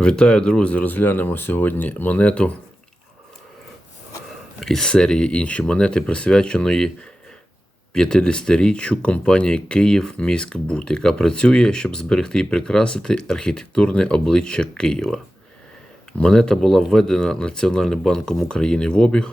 Вітаю, друзі! Розглянемо сьогодні монету із серії інші монети, присвяченої 50-річчю компанії Київ Міськбуд, яка працює, щоб зберегти і прикрасити архітектурне обличчя Києва. Монета була введена Національним банком України в обіг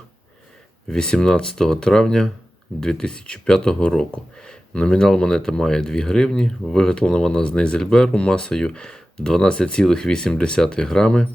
18 травня 2005 року. Номінал монети має 2 гривні. Виготовлена вона з Нейзельберу масою 12,8 грами,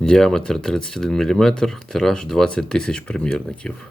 діаметр 31 мм, тираж 20 тисяч примірників.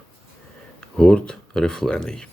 Гурт рифлений.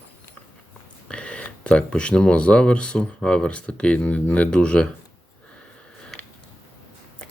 Так, почнемо з аверсу. Аверс такий не дуже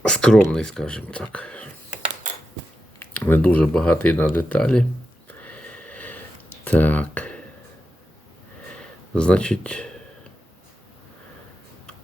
скромний, скажімо так. Не дуже багатий на деталі. Так. Значить.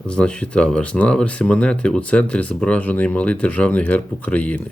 Значить, аверс. На аверсі монети у центрі зображений малий державний герб України.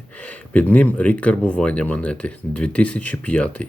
Під ним рік карбування монети 2005.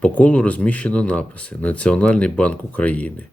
По колу розміщено написи Національний банк України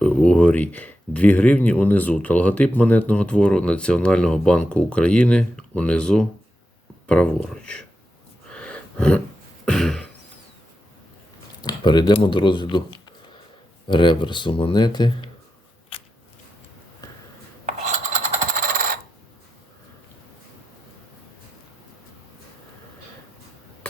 угорі. 2 гривні унизу та логотип монетного твору Національного банку України унизу праворуч. Перейдемо до розгляду реверсу монети.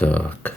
Так.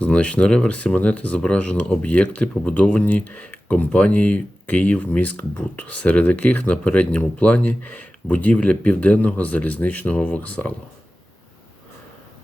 Значить, на реверсі монети зображено об'єкти, побудовані компанією Київміськбуд, серед яких на передньому плані будівля Південного залізничного вокзалу.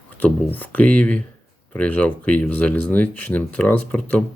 Хто був в Києві, приїжджав в Київ залізничним транспортом,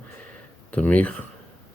то міг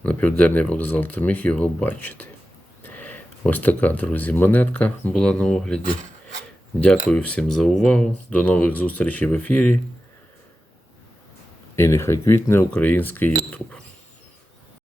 на південний вокзал, то міг його бачити. Ось така, друзі, монетка була на огляді. Дякую всім за увагу. До нових зустрічей в ефірі. І нехай квітне український YouTube.